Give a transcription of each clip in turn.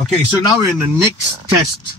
Okay, so now we're in the next test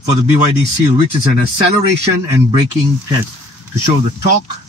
for the BYD Seal, which is an acceleration and braking test to show the torque,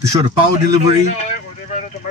to show the power delivery,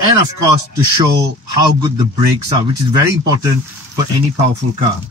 and of course to show how good the brakes are, which is very important for any powerful car.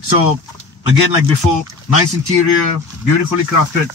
So again, like before, nice interior, beautifully crafted.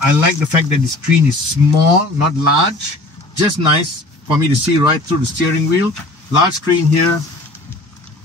I like the fact that the screen is small, not large, just nice for me to see right through the steering wheel. Large screen here,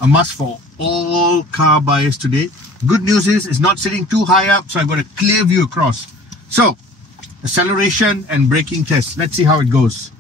a must for all car buyers today. Good news is it's not sitting too high up, so I've got a clear view across. So, acceleration and braking test. Let's see how it goes.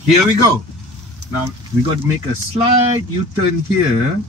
Here we go. Now, we got to make a slight U-turn here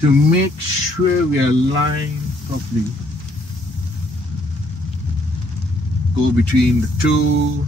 to make sure we are aligned properly. Go between the two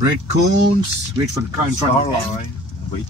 red cones. Wait for the car in front of us. Wait.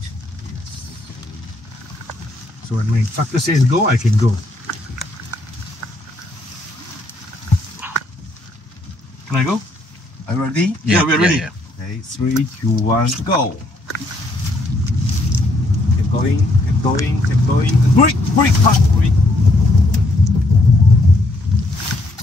So when my instructor says go, I can go. Can I go? Are you ready? Yeah, we're ready. Okay, three, two, one, go. Keep going, keep going, keep going. Brake, brake, hard, brake.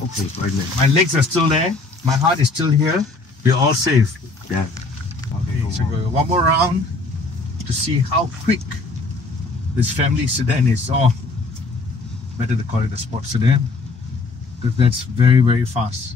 Okay, right now. My legs are still there. My heart is still here. We're all safe. Yeah. Okay, Okay, so on. one more round to see how quick this family sedan is. Oh, better to call it a sport sedan because that's very, very fast.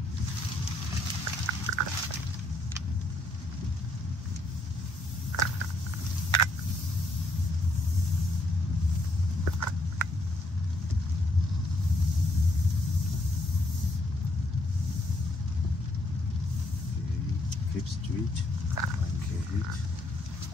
Okay, keep straight. Okay.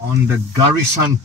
On the Garisan.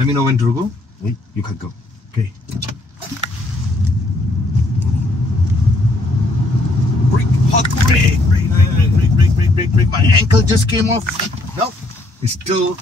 Let me know when to go. Wait, you can go. Okay. Brake, hot brake, brake, brake, brake, brake, brake, brake. My ankle just came off. No, it's still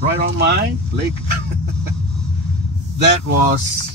right on my leg. that was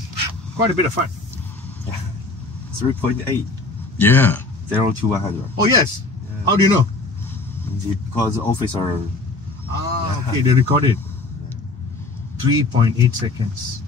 quite a bit of fun. Yeah. 3.8. Yeah. 0 to 100. Oh, yes. Yeah. How do you know? Because the officer. Ah, yeah. okay, they recorded. 3.8 seconds.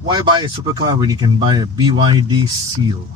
Why buy a supercar when you can buy a BYD Seal?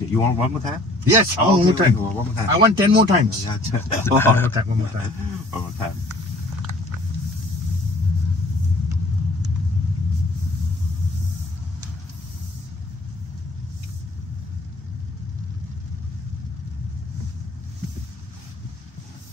You want one more time? Yes, Oh, one more time. One more time. I want 10 more times. Yeah. one more time, one more time. One more time.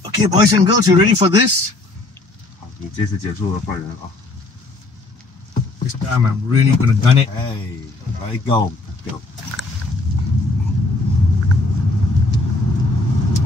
Okay, boys and girls, you ready for this? 你这次结束了换人啊。This time I'm really gonna gun it. Hey, let it go, go.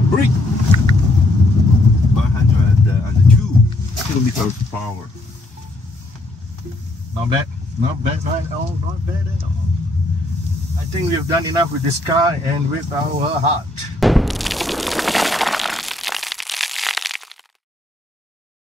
Brake. 102 kilometers per hour. Not bad, not bad at all, not bad at all. I think we've done enough with this car and with our heart.